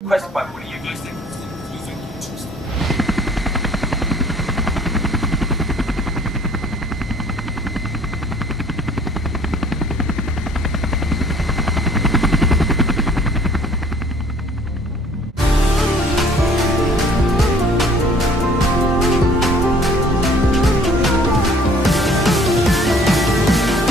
requested by one of you guys. You.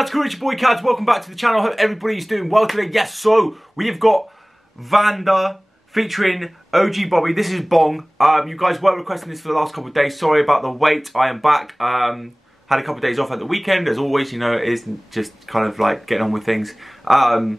CADZ? Your boy CADZ. Welcome back to the channel. Hope everybody's doing well today. Yes, so we have got VannDa featuring OG Bobby. This is Bong. Um, you guys were requesting this for the last couple of days. Sorry about the wait. I am back. Um, had a couple of days off at the weekend. As always, you know, it is just kind of like getting on with things. Um,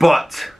but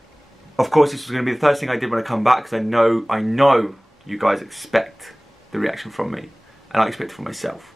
of course, this was going to be the first thing I did when I come back because I know, I know you guys expect the reaction from me, and I expect it from myself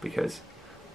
because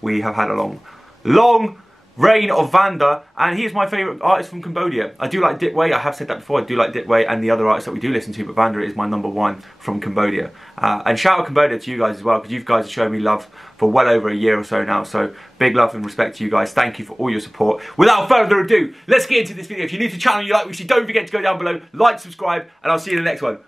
we have had a long, long reign of VannDa, and he is my favourite artist from Cambodia. I do like Ditway, I have said that before, I do like Ditway and the other artists that we do listen to, but VannDa is my number one from Cambodia. Uh, and shout out Cambodia to you guys as well, because you guys have shown me love for well over a year or so now, so big love and respect to you guys. Thank you for all your support. Without further ado, let's get into this video. If you're new to the channel you like see, don't forget to go down below, like, subscribe, and I'll see you in the next one.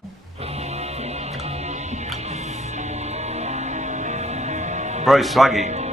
Bro, swaggy.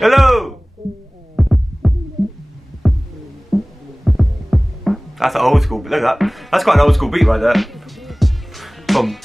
Hello! That's an old school beat. Look at that. That's quite an old school beat right there. Boom.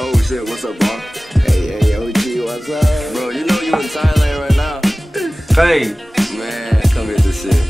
Oh shit, what's up, bro? Hey, hey, OG, what's up? Bro, you know you in Thailand right now? Hey. Man, come here to shit.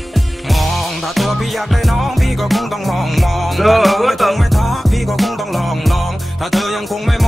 มองถ้าตัวพี่อยากได้น้องพี่ก็คงต้องมองมอง เอ ถ้า อ น้องไม่ต้องไม่ทักพี่ก็คงต้องลองลอง ถ้าเธอยังคงไม่มอง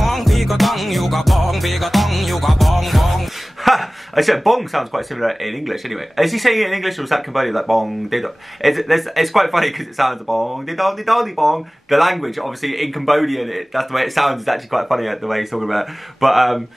อง dong, you bong, dong, you bong, bong. Ha! I said bong sounds quite similar in English anyway. Is he saying it in English or is that Cambodian like bong, did it's, it's, quite funny because it sounds bong, did dong, did dong, bong. The language, obviously, in Cambodian, it, that's the way it sounds. is actually quite funny the way he's talking about it. But um,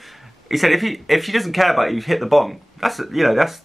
he said if he if she doesn't care about you, hit the bong. That's, you know, that's,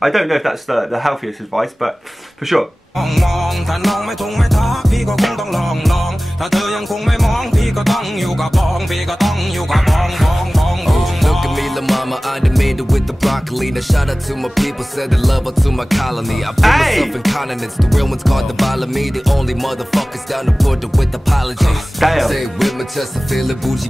I don't know if that's the, the healthiest advice, but for sure. มองมองถ้าน้องไม่ทงไม่ทักพี่ก็คงต้องลองลอง ถ้าเธอยังคงไม่มองพี่ก็ต้องอยู่กับบองพี่ก็ต้องอยู่กับบองบองบองบองบอง Look at me, la mama, I done made it with the broccoli. Now shout out to my people, said they love her to my colony. I put Hey! myself in continents, the real ones called the bother me. The only motherfuckers down the border with apologies. Damn. Say with my chest, I feel it, bougie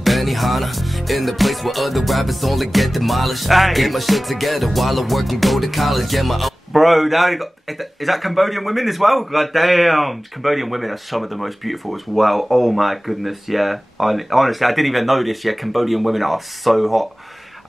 Benny Hanna. In the place where other rappers only get demolished. Hey! Get my shit together while I work and go to college. Get my own. Bro, now you got is that Cambodian women as well? God damn, Cambodian women are some of the most beautiful as well. Oh my goodness, yeah. I, honestly, I didn't even know this. Yeah, Cambodian women are so hot,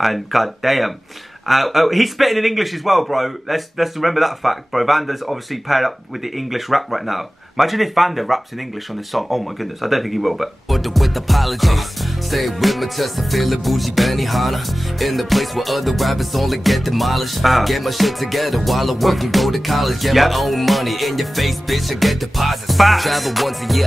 and god damn. Uh, oh, he's spitting in English as well, bro. Let's let's remember that fact, bro. VannDa's obviously paired up with the English rap right now. Imagine if VannDa raps in English on this song. Oh my goodness, I don't think he will, but with apologies. Say with my chest, I feel it, bougie Benihana. In the place where other rappers only get demolished. Ah. Get my shit together while I work and go to college. Get Yep. my own money in your face, bitch. I get deposits. Facts. Travel once a year,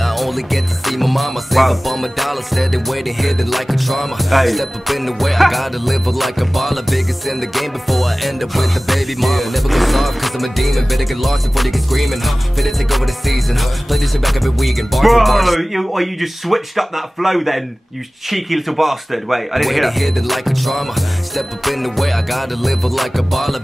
I only get to see my mama. Save Wow. up on my dollar, said it waiting hidden like a trauma. Hey. Step up in the way, I gotta live like a baller. Biggest in the game before I end up with the baby mama. Yeah, never go soft, cause I'm a demon. Better get lost before they get screaming. Finna take over the season. Play this shit back every. Bar for bar, bro, you or you just switched up that flow then, you cheeky little bastard. Wait, I didn't hear that. hit it like a trauma. Step up in the way, I gotta live like a baller.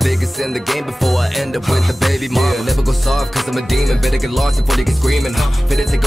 Biggest in the game before I end up with the baby mama. never go soft, cause I'm a demon. Better get lost before they get screaming. Finna take over Hey. the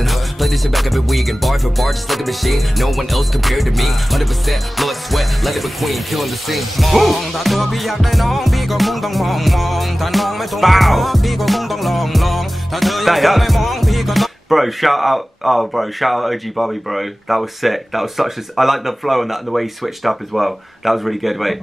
season. Play this shit back every weekend. Bar for bar, just like a machine. No one else compared to me. 100% blood, sweat, let it McQueen, killing the scene. มองถ้าตัวพี่อยากได้น้องพี่ก็คงต้องมองมอง ถ้าน้องไม่ทงไม่ทักพี่ก็คงต้องลองลอง ถ้าเธอยังคงไม่มองพี่ก็ต้อง Bro, shout out, oh bro, shout out OG Bobby, bro. That was sick. That was such a, I like the flow and that and the way he switched up as well. That was really good. Wait,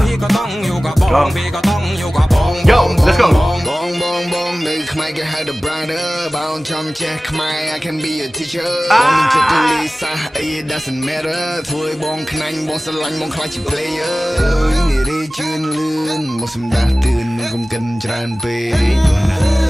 พี่ก็ต้องอยู่กับบองพี่ก็ต้องอยู่กับบอง yo, let's go. បងបងបងនៅខ្មែរគេហៅ the brother បងចង់ចេះខ្មែរ I can be a teacher បងមិនចិត្តទូលីសាសអី it doesn't matter ធ្វើឲ្យបងខ្នាញ់បងស្រឡាញ់បងខ្លាចជា player អើយនារីជឿនលឿនមកសម្ដាស់ទឿនកុំកិនច្រើនពេក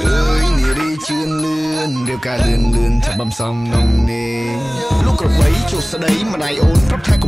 អើយនារីជឿនលឿន នរៀបការលឿនលឿនចាប់បំសំនងនេះ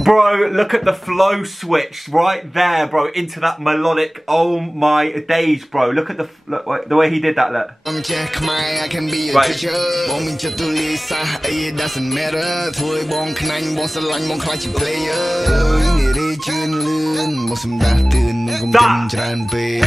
Bro, look at the flow switch right there, bro, into that melodic. Oh my days, bro. Look at the look, wait, the way he did that. Look. អំចេះខ្មែរ I can be a Right. teacher បងមានចិត្តទូលាយសាសអី it doesn't matter ធ្វើឲ្យបងខ្នាញ់បងស្រឡាញ់បងខ្លាចជា player អើយនារីជឿនលឿនមកសម្ដាស់ទឿននឹងកុំ តា ទិញច្រើនពេក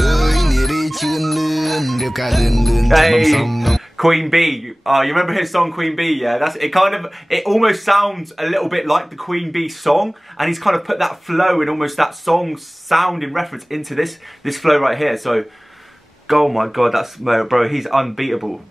អើយនារីជឿនលឿនរៀបការលឿនលឿនចាប់បំសំនង Hey, Queen Bee. Uh, you remember his song Queen Bee? Yeah, that's it. Kind of, it almost sounds a little bit like the Queen Bee song, and he's kind of put that flow and almost that song sound in reference into this this flow right here. So, oh my god, that's bro. He's unbeatable.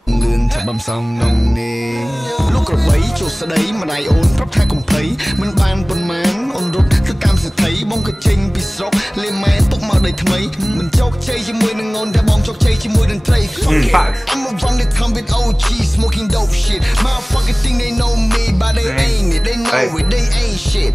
កក្របីជួស្ដីម្ដាយអូនប្រាប់ថាកុំភ័យមិនបានប៉ុន្មានអូនរត់ទៅតាមសិទ្ធិបងក៏ចេញពីស្រុកលេម៉ែទុកមកដីថ្មីមិនជោគជ័យជាមួយនឹងអូនតែបងជោគជ័យជាមួយនឹងត្រី Fuck it. facts. I'm a run the time with OG smoking dope shit motherfucker think they know me but they Hey. ain't it they know Hey. it they ain't shit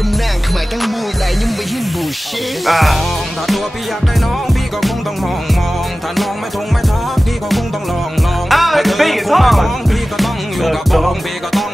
តំណាងខ្មែរទាំងមួយដែលខ្ញុំមិនហ៊ាន bullshit มองถ้าตัวพี่อยากได้น้องพี่ก็คงต้องมองมองถ้าน้องไม่ทงไม่ทักพี่ก็คงต้องลองลอง Ah, ถ้า it's เธอ big, ยัง it's คงไม่ hard. มองพี่ก็ต้องอยู่กับบองพี่ก็ต้อง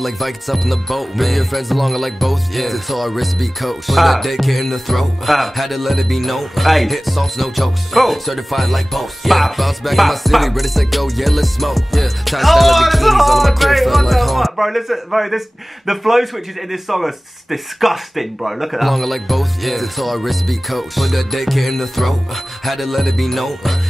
like Vikings up in the boat. Bring your friends along, I like both. Yeah, it's all wrist beat coach. Put Ah. that dick in the throat. Ah. Had to let it be known. Hit songs, no jokes. Certified like both. Yeah, bounce back in my city, ready set go. Yeah, let's smoke. Yeah, Oh, that's all hard, my crib mate. like home. bro? Listen, bro. This the flow switches in this song are disgusting, bro. Look at that. Long I like both, yeah. It's all wrist beat coach. Put that dick in the throat. Had to let it be known.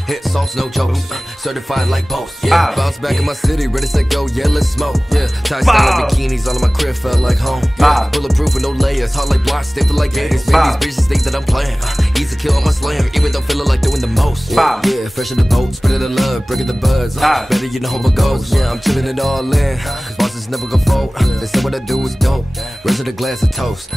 Hit songs, no jokes. Certified like both. Yeah, bounce back in my city, ready set go. Yeah, let's smoke. Yeah, Bow bikinis all in my crib felt like home. Bow. Yeah, bulletproof with no layers. Hard like blocks, stay for like gators. Make Bow. these bitches think that I'm playing. Easy kill on my slam, even though feeling like doing the most. Bow. Yeah, yeah, fresh in the boat, spreading the love, breaking the buds. Bow. Better you know how it goes. Yeah, I'm chilling it all in. Bosses never gonna fold. They say what I do is dope. Raise a glass of toast.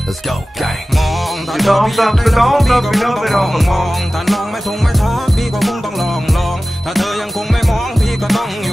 Let's go, gang. มองถ้าตัวพี่อยากได้น้องพี่ก็คงต้องมองมองถ้าน้องไม่ทงไม่ทักพี่ก็คงต้องลองลองถ้าเธอยังคงไม่มองพี่ก็ต้องอยู่ ู่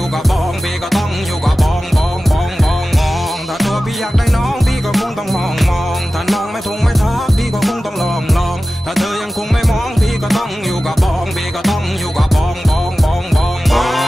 ก็คงต้องมองมองถ้าน้องไม่ทงไม่ทักพี่ก็คงต้องลองลองถ้าเธอยังคงไม่มองพี่ก็ต้องอยู่กับบองพี่ก็ต้องอยู่กับบองบองบองบองบอง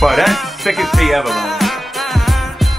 Bro, that's the sickest beat ever, man.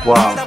Wow.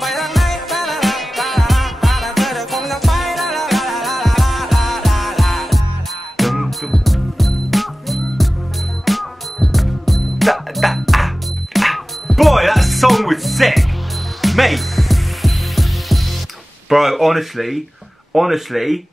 Honestly, honestly,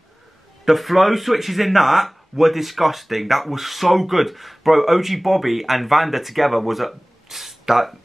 the flow switches in that were disgusting. That was so good. Bro, OG Bobby and VannDa together was a... That...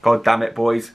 God damn it, boys.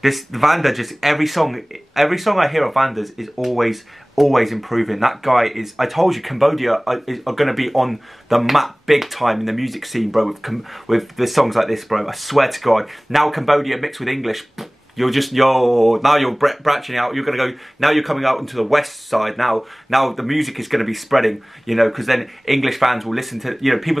This VannDa just every song every song I hear of VannDa's is always always improving. That guy is I told you Cambodia are, are going to be on the map big time in the music scene, bro. With with the songs like this, bro. I swear to God. Now Cambodia mixed with English, you're just you're, Now you're branching out. You're going to go. Now you're coming out into the west side. Now now the music is going to be spreading. You know because then English fans will listen to you know people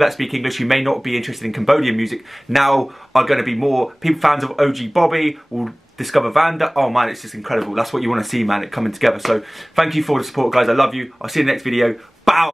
that speak English who may not be interested in Cambodian music now are going to be more people fans of OG Bobby will discover VannDa. Oh man, it's just incredible. That's what you want to see, man. It coming together. So thank you for the support, guys. I love you. I'll see you in the next video. Bow.